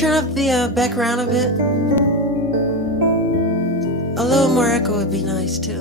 turn up the uh, background a bit? A little more echo would be nice too.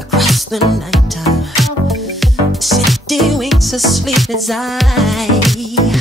Across the nighttime, uh, city winks asleep as I hear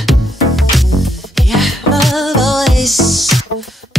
my voice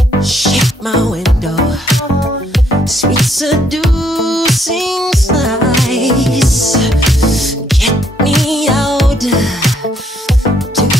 my window. Sweet seducing slice. Get me out to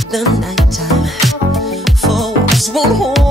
the nighttime. For walls won't hold.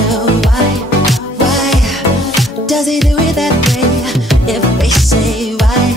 Why, why does he do it that way? If they say why,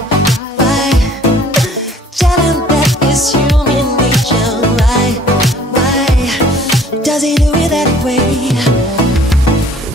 why, human nature. Why, why does he do it that way?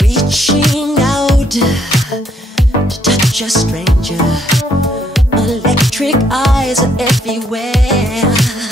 Reaching out to touch a stranger, electric eyes are everywhere.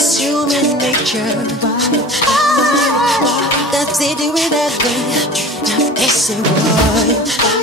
is human nature. Ah, that's it with everything. Now, it's it boy.